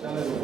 Gracias.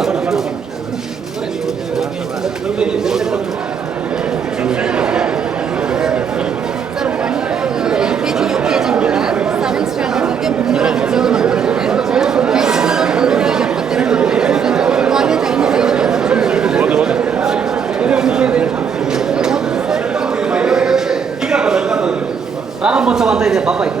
ಪ್ರಾರಂಭೋತ್ಸವ ಅಂತ ಇದೆ ಪಾಪ ಇಲ್ಲ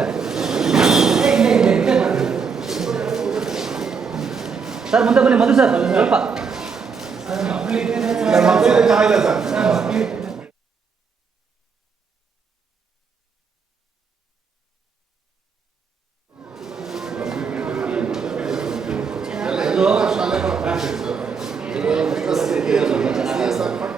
ಸರ್ ಮುಂದೆ ಬನ್ನಿ ಮಧು ಸರ್ ಸ್ವಲ್ಪ.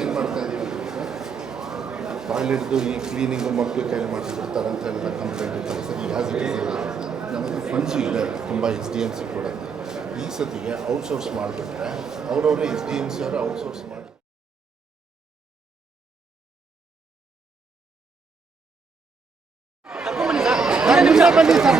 ಏನು ಮಾಡ್ತಾ ಇದ್ದೀವಿ ಈ ಕ್ಲೀನಿಂಗು ಮಕ್ಕಳು ಕೈಲಿ ಮಾಡಿಸ್ಬಿಡ್ತಾರೆ ಅಂತ ಎಲ್ಲ ಕಂಪ್ಲೇಂಟ್ ಇರ್ತಾರೆ ಸರ್ ಹ್ಯಾಸ್ ಇಟ್ ಇಸ್ ನಮ್ಮ ಹತ್ರ ಫಂಡ್ಸ್ ಇದೆ, ತುಂಬ ಎಸ್ ಡಿ ಎಂ ಸಿ ಕೂಡ. ಈ ಸತಿಗೆ ಔಟ್ಸೋರ್ಸ್ ಮಾಡಿಬಿಟ್ರೆ ಅವರವರೇ ಎಸ್ ಡಿ ಎಂ ಸಿ ಅವರು ಔಟ್ಸೋರ್ಸ್ ಮಾಡಿ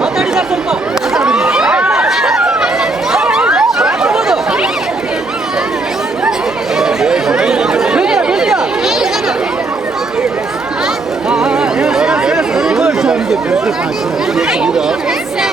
ಮಾತಾಡಿ ಸರ್ ಸ್ವಲ್ಪ.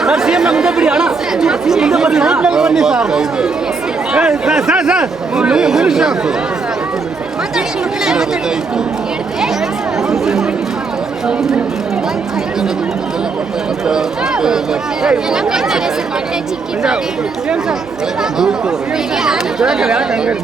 ಸರ್ ಸಿ ಎಂ ಮುಂದೆ ಬಿಡಿ ಅಣ್ಣ ಮುಂದೆ ಬರ್ಲಿ ಬನ್ನಿ ಸರ್ ಸರ್ ಸರ್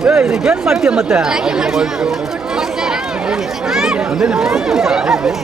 ಏ ಇದಕ್ಕೇನು ಮಾಡ್ತೀಯ ಮತ್ತೆ?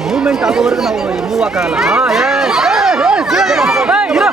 ಮೂವ್ಮೆಂಟ್ ಆಗೋವರೆಗೂ ನಾವು ಮೂವ್ ಹಾಕಲ್ಲ ಹಾ ಏ ಏ, ಇರು.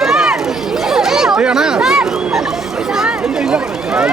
ಆಲ್